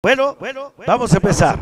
Bueno, bueno, vamos a empezar.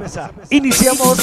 Iniciamos.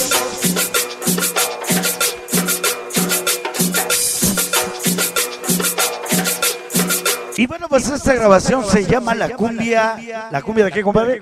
Y bueno, pues esta grabación se llama La Cumbia. ¿La cumbia de qué, compadre?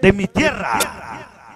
De mi tierra.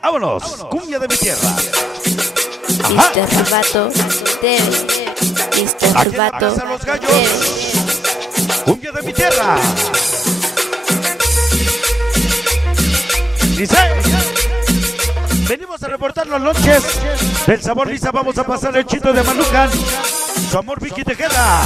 Vámonos, cumbia de mi tierra. Mr. Rubato debe. Los gallos. debe. Cumbia de mi tierra. Dice. Venimos a reportar los lonches del sabor lisa. Vamos a pasar el chito de Manucan. Su amor Vicky Tejeda.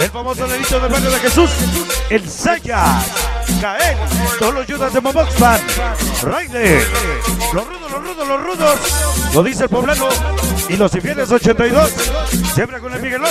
El famoso dedito del barrio de Jesús. El Saya. Cael. Todos los yudas de Momoxpan. Raide. Los rudos, los rudos, los rudos. Lo dice el poblano. Y los infieles 82. Siempre con el Miguelón.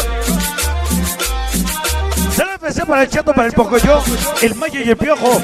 Se la para el chato, para el pocoyo, el maya y el piojo,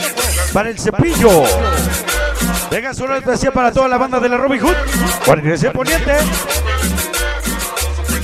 para el cepillo. Venga, solo especial para toda la banda de la Robin Hood, Organización Poniente.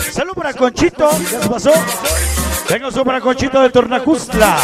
Salud para Conchito, ¿qué se pasó? Venga, solo para Conchito de Tornacustla.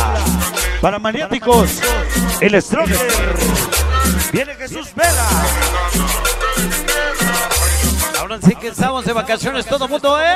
Para maniáticos, el Stronger. Viene Jesús Vela. Ahora sí que estamos de vacaciones todo mundo, ¿eh?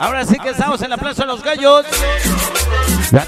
Ahora sí que estamos en la Plaza de los Gallos.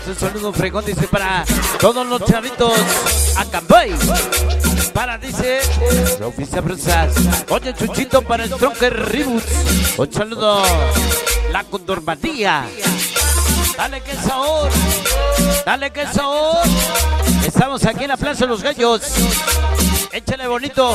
Un saludo fregón, dice, para todos los chavitos a Cambay. Para, dice, Oficial Brusas. Oye, Chuchito, para el Tronker Reboots. Un saludo, la Condormatía. Dale que sabor. Dale que sabor. Estamos aquí en la Plaza de los Gallos. Échale bonito.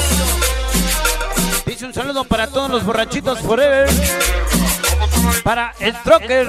Dice un saludo para todos los borrachitos forever. Para el Trocker.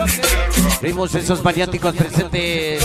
Vimos esos maniáticos presentes.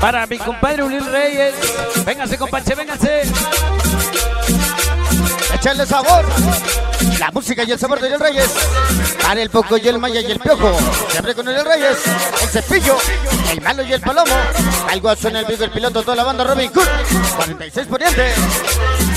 Para mi compadre Ulil Reyes. Véngase, compadre, véngase. Echarle sabor. La música y el sabor de Ariel Reyes. Para el poco y el maya y el piojo. Siempre con Ariel Reyes. El cepillo. El malo y el palomo. Algo suena el vivo el piloto. Toda la banda Robin Hood. 46 poniente.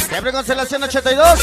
Siempre constelación 82.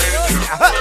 Ajá.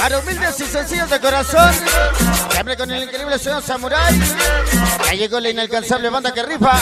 Para humildes y sencillos de corazón. Siempre con el increíble señor Samurai. Ya llegó la inalcanzable banda que rifa.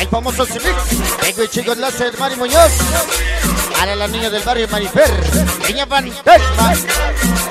El famoso Civix. Tengo y chicos láser Mari Muñoz. Para la niña del barrio Marifer, niña fantasma.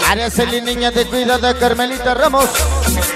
Para Celi, niña de cuidado Carmelita Ramos.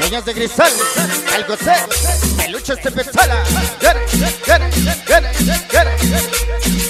Niñas de cristal, el José, peluches de.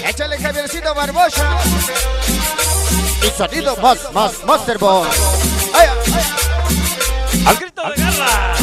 Échale Javiercito Barbosa. Y sonido más, más, Master Boy. Ay, ay. Al grito de guerra.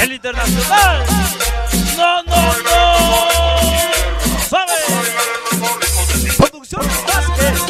El internacional. No, no, no. ¿Sabe? Producción Vázquez.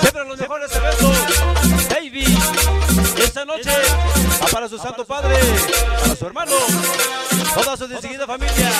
Siempre los mejores eventos. Baby. Esta noche va para su santo padre, para su hermano, toda su distinguida familia.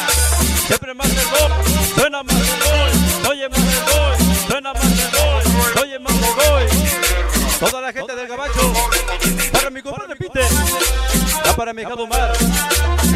Para mi hijado Mar.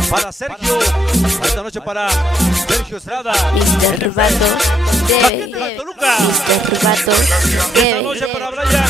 Para Sergio. Esta noche para Sergio Estrada. Mr. Rubato debe. Mr. Rubato Esta noche debe. para Brian.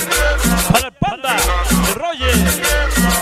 Para el Panda. El Roger.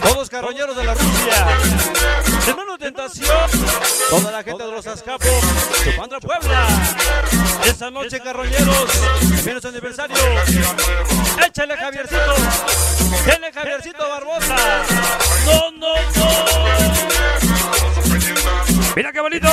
Todos carroñeros de la Rusia. Toda la gente de los Azcapos. Chupando a Puebla. Esta noche, carroñeros. Viene su aniversario. Échale, Javiercito. Échale, Javiercito Barbosa. No, no, no. Mira qué bonito.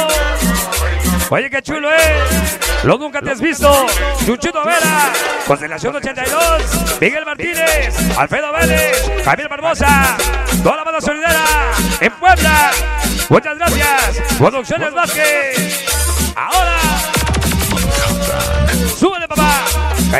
Oye, qué chulo, ¿eh? Lo nunca te has visto. Chuchito Vera, Constelación 82, Miguel Martínez, Alfredo Vélez, Javier Barbosa, toda la banda solidaria en Puebla. Muchas gracias. Producciones Vázquez. Ahora. Súbele, papá.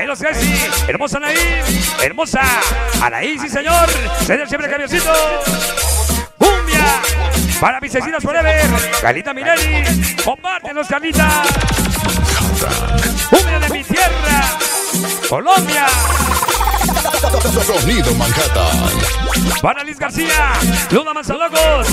Los Gacy. Hermosa Anaí. Hermosa. Anaí, sí, señor. Señor siempre camioncito. Cumbia. Para mis vecinos forever. Carlita Minelli. Compártenos, Carlita. Cumbia de mi tierra. Colombia. Sonido Manhattan. Para Liz García, Luna Manzalocos,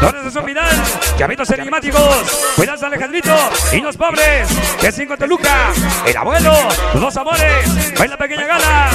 Dones de Son Vidal, Chavitos Enigmáticos, Cuidas Alejandrito, Niños Pobres, de Cinco Toluca, El Abuelo, Los Dos Amores, Baila Pequeña Gala,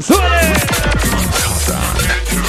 ¡Súbele!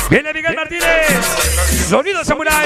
Viene Miguel Martínez, Sonido Samurai.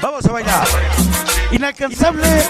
Vamos a. Inalcanzable,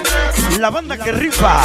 la banda que rifa.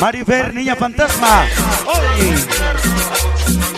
Marifer, Niña Fantasma. Hoy.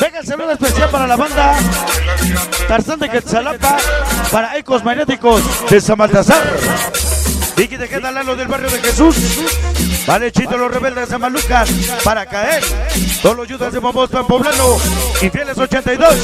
Venga el saludo especial para la banda Tarzán de Quetzalapa, para Ecos Magnéticos de San Baltasar. Vicky de queda Lalo del barrio de Jesús. Vale, Chito, los rebeldes de San Malucas, para caer. Todos los yudas de Momos Pan Poblano, Infieles 82.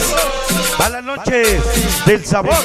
Para las noches del sabor.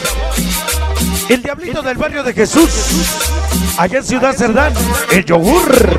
El diablito del barrio de Jesús. Allá en Ciudad Cerdán, el yogur.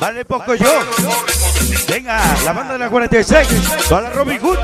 Vale poco yo. Venga, la banda de la 46. Toda Robin Hood.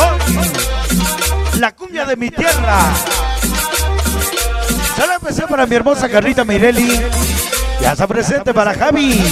Oh. La cumbia de mi tierra. Saludos especial para mi hermosa Carlita Mirelli. Ya está presente para Javi.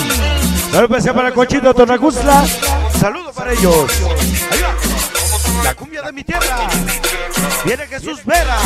Saludos especial para Cochito Tornaguzla. Saludos para ellos. Ahí va. La cumbia de mi tierra. Viene Jesús Vera.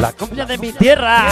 La cumbia de mi tierra.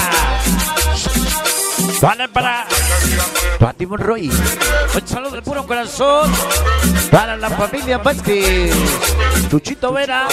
Vale para Pati Monroy. Un saludo de puro corazón para la familia Vázquez. Chuchito Vera.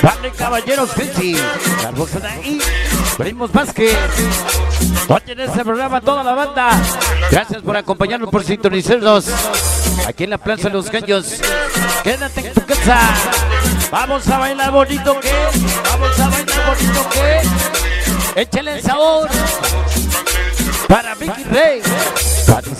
Vale Caballeros Cristi. Carlos y Primos Vázquez. Hoy en este programa toda la banda. Gracias por acompañarnos, por sintonizarnos. Aquí en la Plaza de los Caños. Quédate en tu casa. Vamos a bailar bonito que. Échale el sabor. Para Vicky Rey.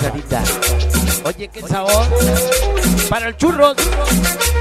Sarita. Oye, qué sabor. Para el churros.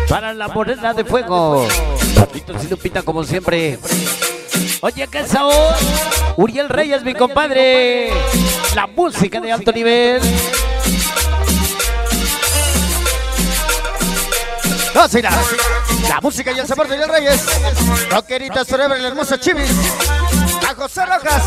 Para la morena de fuego. Papitos y Lupita, como siempre. Oye, qué sabor. Uriel Reyes, mi compadre. La música de alto nivel. No será. La música y el sabor de los Reyes. Rockeritas Forever, el hermoso Chivis. José Rojas.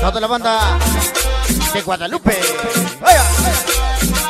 Toda la banda de Guadalupe. Vaya.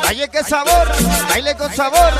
Oye, qué sabor. Baile con sabor.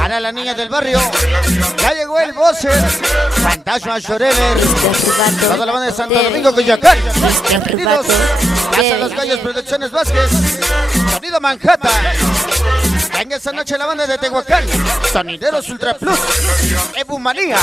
Ahora la niña del barrio. Ya llegó el bosser. Fantasma Forever. Toda la banda de Santo Domingo, Coyoacán. Bienvenidos. Casa Los Gallos Producciones Vázquez. Sonido Manhattan. Venga esa noche la banda de Tehuacán. Sonideros Ultra Plus. Ebu Manía.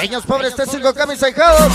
Niños pobres T5 Camis Ahijados.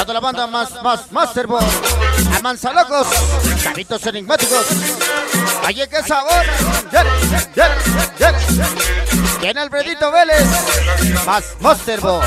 Toda la banda más, más, Masterboard. Amanza Locos. Caritos enigmáticos. Oye, qué sabor. Viene Alfredito Vélez. Más Masterboard.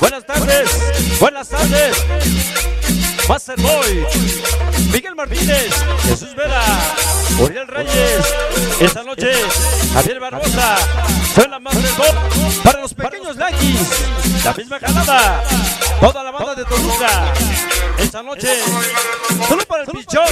Buenas tardes. Buenas tardes. Master Boy. Miguel Martínez. Jesús Vera. Uriel Reyes. Esta noche. Javier Barbosa. Soy la Master Boy. Para los pequeños La misma calada. Toda la banda de Toluca. Esta noche. Solo para el pichón.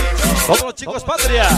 Todos los chicos patria.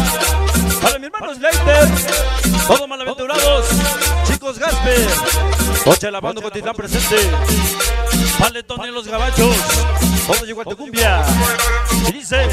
Para mis hermanos Leiter. Todos malaventurados. Chicos Gasper. Noche la banda Cotitlán presente. Paletón en los gabachos. Todo llegó a cumbia. Y dice,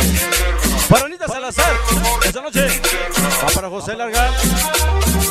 para Anita Salazar, esta noche va para José Larga,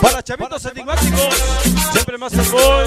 para Chavitos Enigmáticos, siempre más el boy,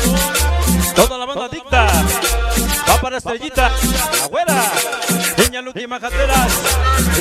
Majateras,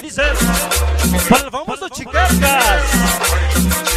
dice, para el famoso Chicarcas,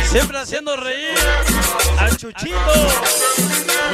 siempre haciendo reír al Chuchito,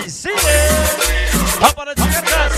y sigue, va para Chicarcas.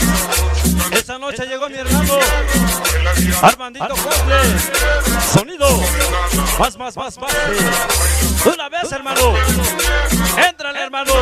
Esta noche llegó mi hermano Armandito Coble. Sonido. Más, más, más, más. Una vez, hermano. Entrale, hermano.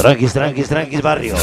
Tranquis, tranquis, tranquis, barrio.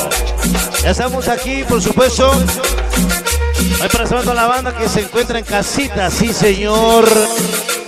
Ya estamos aquí, por supuesto. Hoy para toda la banda que se encuentra en casita, sí, señor.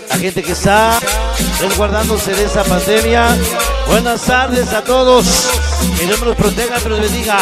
La gente que está resguardándose de esa pandemia. Buenas tardes a todos. Que Dios me los proteja, que los bendiga.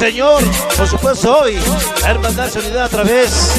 Señor. Por supuesto, hoy la Hermandad se a través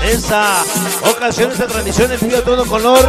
de esta ocasión, esta transmisión en vivo a todo color.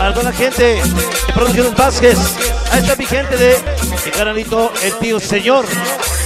A toda la gente de Producciones Vázquez. A esta mi gente de mi canalito, el tío señor.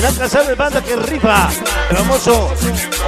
La casa de banda que rifa. El famoso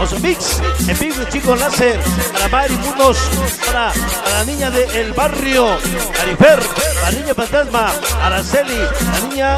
Oso Mix. En vivo, chico láser. Para Mari Munos. Para, para la niña del barrio. Arifer. La niña fantasma. Araceli. La niña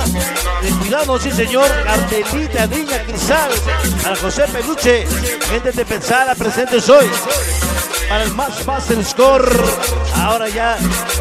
de cuidado, sí señor. Cartelita, niña Crisal. Para José Peluche. Gente de pensar, presentes hoy para el Match Master Score. Ahora ya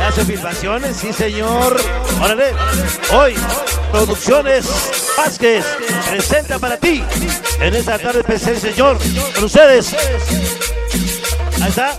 hace filmaciones, sí señor. Órale, hoy Producciones Vázquez presenta para ti en esta tarde PC, señor. Con ustedes. Ahí está.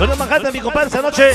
El Manhattan, mi compadre, esta noche.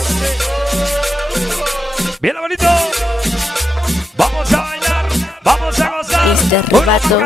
Bien, bonito. Vamos a bailar, vamos a gozar. Mr. Con Rubato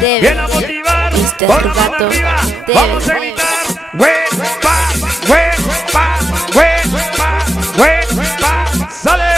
debe. Bien a motivar. Los Rubato debe. Vamos a gritar. Huepa, huepa, huepa, huepa. Sale.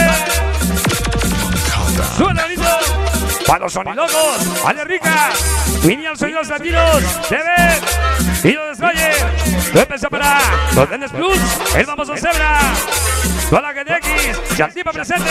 Suena bonito. Para los sonidocos, vale rica. Vinieron sonidos latinos, TV. Y lo desvalle. Lo empezó para los Dendes Plus. El famoso Zebra. Toda la gente X. Yantipa presente.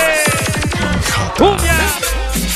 Cumbia.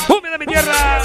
Cumbia de mi tierra.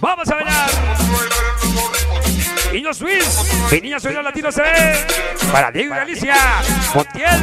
Vamos a bailar. Niños Swiss. Sonidos latinos se ve. Para Diego y Alicia. Montiel.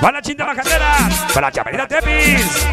Para la Chinta Majandera. Para la Chaperita Tepis.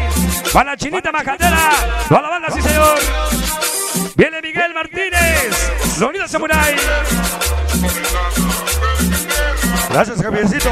Para la Chinita Majandera. Toda la banda, sí señor. Viene Miguel Martínez. Sonido Samurai. Gracias, Javiercito.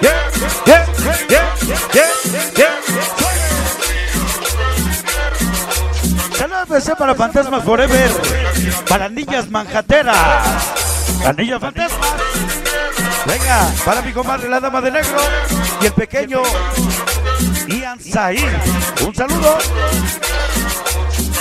Yeah, yeah, yeah, especial para Fantasmas Forever. Para niñas manjateras. Las niñas fantasmas. Venga, para mi comadre la dama de negro y el pequeño Ian Said. Un saludo.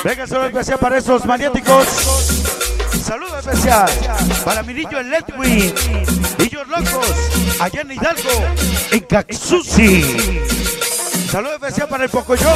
Venga, saludo especial para esos maniáticos. Saludo especial para mi niño el Ledwin. Niños locos, allá en Hidalgo, en Caxusi. Saludo especial para el Pocoyo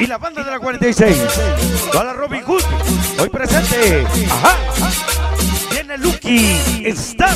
y la banda de la 46. Para Robin Hood, hoy presente. Ajá. Viene Lucky Star.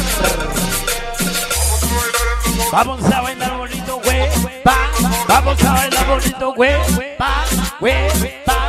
Vamos a bailar bonito, güey. Pa. Vamos a bailar bonito, güey. Pa. Güey. Pa.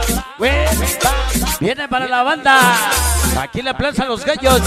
Para la banda. Aquí en la Plaza Los Gallos.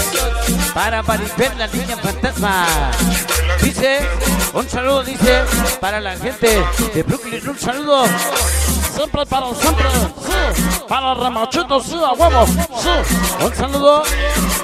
Para Maribel, la niña fantasma. Dice, un saludo, dice, para la gente de Brooklyn. Un saludo. Siempre para siempre. Para Ramachuto, sí, a huevo. Un saludo,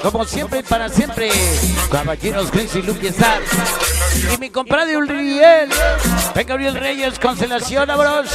como siempre y para siempre. Caballeros Crazy Lucky Star. Y mi compadre Uriel. Venga, Uriel Reyes, constelación, abros.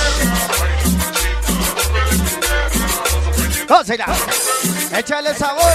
Gózela. Échale sabor.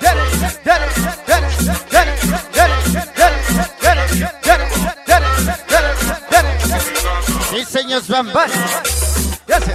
Dale, dale, dale, dale, dale, dale, dale, dale, dale, dale, dale. Diseños Bambán. Ya se.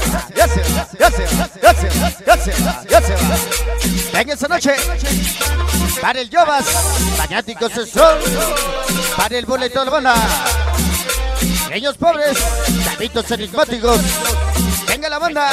Venga esta noche. Para el Yobas. Fanáticos Strong. Para el boleto de la banda. Niños pobres. Chavitos enigmáticos. Venga la banda.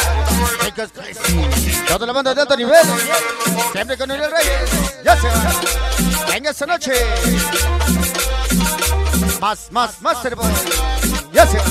Toda la banda de alto nivel. Siempre con el Reyes. Ya se va. Venga esta noche. Más, más, Masterboy. Ya se va.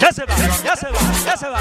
Ya se va, ya se va, ya se va.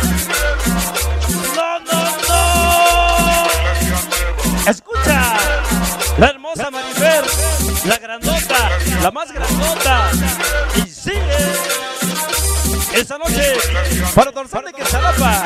No, no, no. Escucha. La hermosa Marifer, la grandota, la más grandota. Y sigue. Esta noche, para Dorsal de Quesalapa,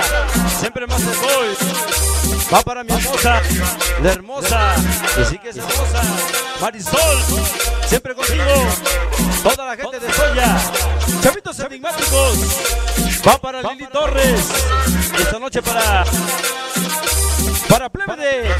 siempre más voy. Va para mi hermosa, la hermosa, y sí que es hermosa, Marisol, siempre contigo. Toda la gente de Soya, chavitos enigmáticos. Va para Lili Torres. Esta noche para. Para Plebe.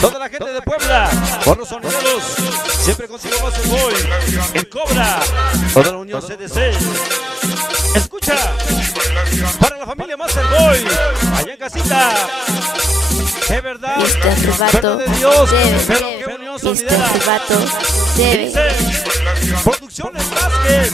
Toda la gente de Puebla. Por los sonidos. Siempre consigo más el boy. El Cobra. Toda la Unión CDC. Escucha. Para la familia Master Boy. Allá en casita. Es verdad. Perdón de Dios. debe. Pero qué unión. Rubato debe. Dice, Producciones Vázquez.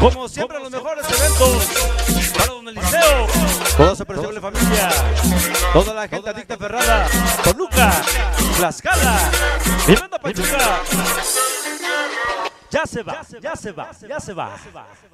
Como siempre, los mejores eventos para Don Eliseo. Toda su apreciable familia. Toda la gente adicta aferrada. Toluca. Tlaxcala. Mi banda Pachuca. Ya se va, ya se va, ya se va.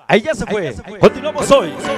Ahí ya se fue. Continuamos hoy.